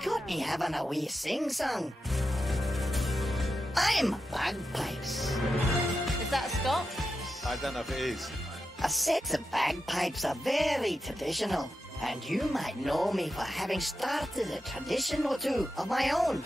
so you caught me having a wee sing-song. I'm bagpipes. Is that a Scot? I don't know if it is. A set of bagpipes are very traditional, and you might know me for having started a tradition or two of my own.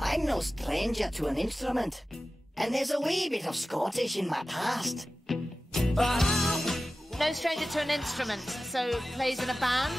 I'm no stranger to an instrument, and there's a wee bit of Scottish in my past. No stranger to an instrument, so plays in a band?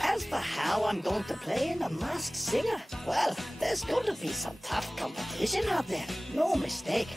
As for how I'm going to play in a Masked Singer, well, there's going to be some tough competition out there, no mistake.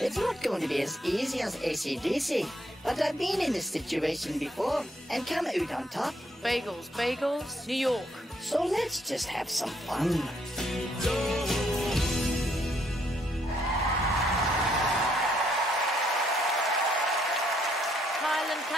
It's not going to be as easy as ACDC, but I've been in this situation before and come out on top. Bagels, bagels, New York. So let's just have some fun.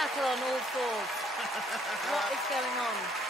On all fours. what is going on?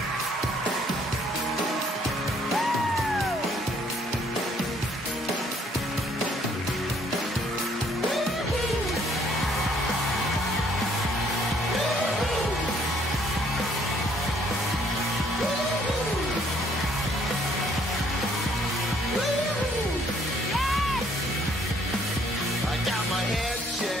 got my head checked.